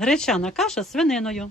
Гречана каша з свининою.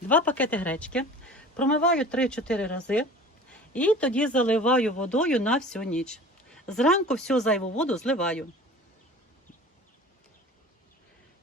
Два пакети гречки. Промиваю 3-4 рази і тоді заливаю водою на всю ніч. Зранку всю зайву воду зливаю.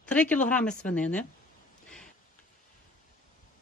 3 кг свинини.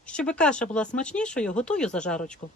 Щоб каша була смачнішою, готую зажарочку.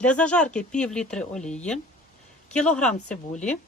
Для зажарки пів літри олії, кілограм цибулі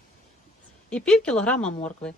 і пів кілограма моркви.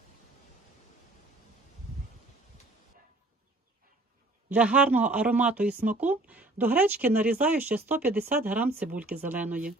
Для гарного аромату і смаку до гречки нарізаю ще 150 грам цибульки зеленої.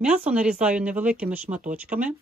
М'ясо нарізаю невеликими шматочками.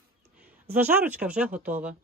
Зажарочка вже готова.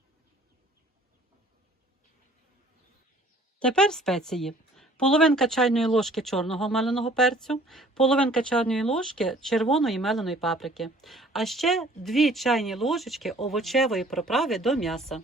Тепер спеції. Половинка чайної ложки чорного меленого перцю, половинка чайної ложки червоної меленої паприки, а ще 2 чайні ложечки овочевої приправи до м'яса.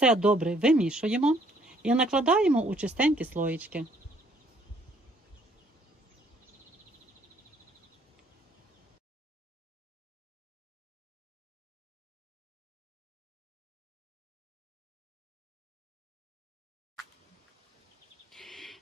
Все добре вимішуємо і накладаємо у чистенькі слоїчки.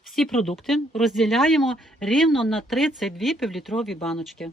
Всі продукти розділяємо рівно на 32 півлітрові баночки.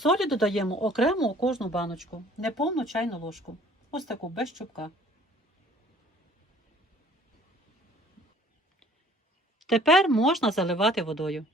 Солі додаємо окремо у кожну баночку, неповну чайну ложку. Ось таку без чубка. Тепер можна заливати водою.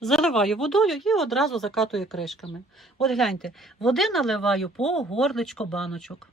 Заливаю водою і одразу закатую кришками. От гляньте, води наливаю по горличко баночок.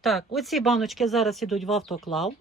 Так, оці баночки зараз ідуть в автоклав.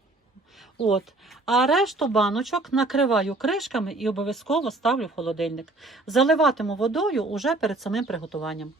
От. А решту баночок накриваю кришками і обов'язково ставлю в холодильник. Заливатиму водою уже перед самим приготуванням.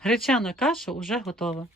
Гречана каша вже готова.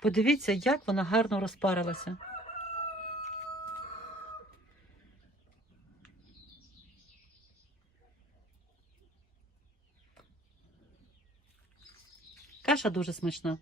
Подивіться, як вона гарно розпарилася. Каша дуже смачна.